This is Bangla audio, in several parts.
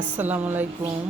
আসসালামু আলাইকুম।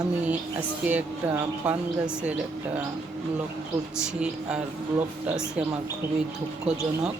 আমি আজকে একটা পান গাছের একটা ব্লগ করছি, আর ব্লগটা আজকে আমার খুবই দুঃখজনক।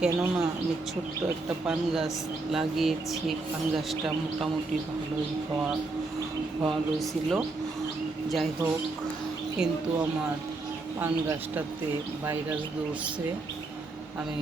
কেননা আমি ছোট্ট একটা পান গাছ লাগিয়েছি, পান গাছটা মোটামুটি ভালোই হওয়া হওয়া রয়েছিল। যাই হোক, কিন্তু আমার পান গাছটাতে ভাইরাস ধরছে। আমি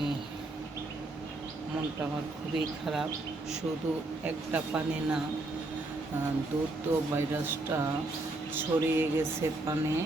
মনটা আমার খুবই খারাপ। শুধু একটা পানে না দ্রুত ভাইরাসটা ছড়িয়ে গেছে পানে।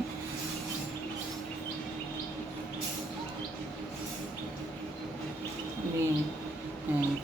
আমি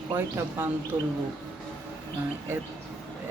কয়টা পান তুলব?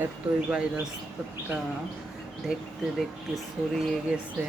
এতই ভাইরাসটা দেখতে দেখতে ছড়িয়ে গেছে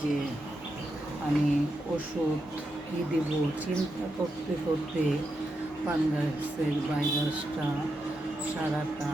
যে আমি ওষুধ কী দেব? চিন্তা করতে করতে পান গাছের ভাইরাসটা সারাটা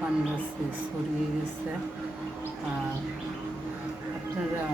পান গাছে ছড়িয়ে গেছে। আর আপনারা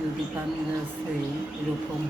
যদি পান গাছে এরকম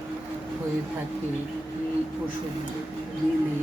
হয়ে থাকে, কী ওষুধ দিলে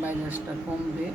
ভাইরাসটা কমবে?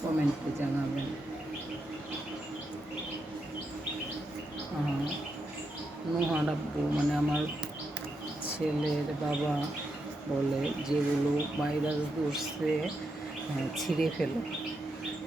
কমেন্টে জানাবেন। নোহার আব্বু মানে আমার ছেলের বাবা বলে যেগুলো ভাইরাস ধরছে হ্যাঁ, ছিঁড়ে ফেলো।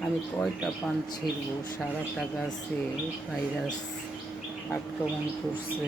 আমি কয়টা পান ছিঁড়ব? সারাটা গাছে ভাইরাস আক্রমণ করছে।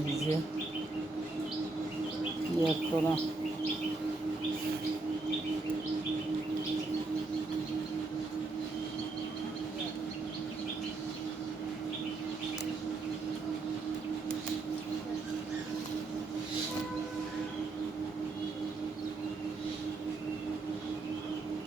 এই যে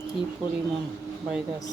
কি পরিমাণ ভাইরাস?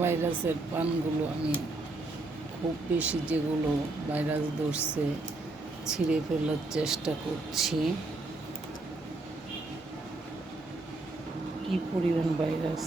ভাইরাসের পানগুলো আমি খুব বেশি যেগুলো ভাইরাস ধরছে, ছিঁড়ে ফেলার চেষ্টা করছি। কি পরিমাণ ভাইরাস?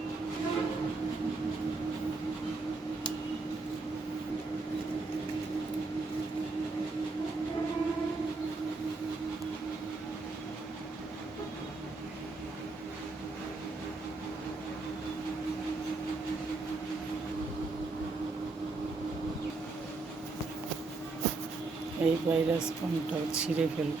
এই ভাইরাস পানটাও ছিঁড়ে ফেলব?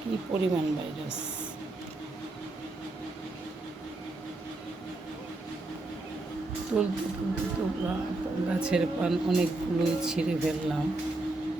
কি পরিমাণ ভাইরাস? তুলতে তুলতে তো গাছের পান অনেকগুলোই ছিঁড়ে ফেললাম।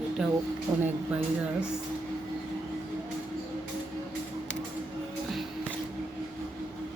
এটাও অনেক ভাইরাস।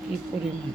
কি পরিমাণ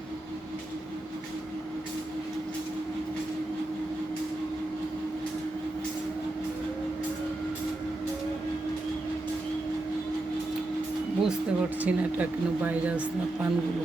বুঝতে পারছি না এটা কেন ভাইরাস না পানগুলো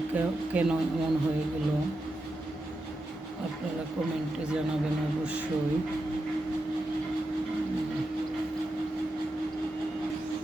কেন এমন হয়ে গেল। আপনারা কমেন্টে জানাবেন অবশ্যই।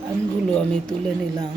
পানগুলো আমি তুলে নিলাম।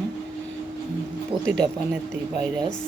প্রতিটা পানেতেই ভাইরাস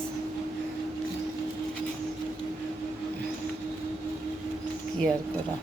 কি করা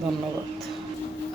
ধন্যবাদ।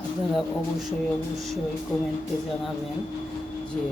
আপনারা অবশ্যই অবশ্যই কমেন্টে জানাবেন যে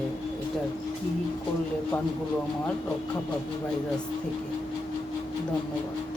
এটা কী করলে পানগুলো আমার রক্ষা পাবে ভাইরাস থেকে। ধন্যবাদ।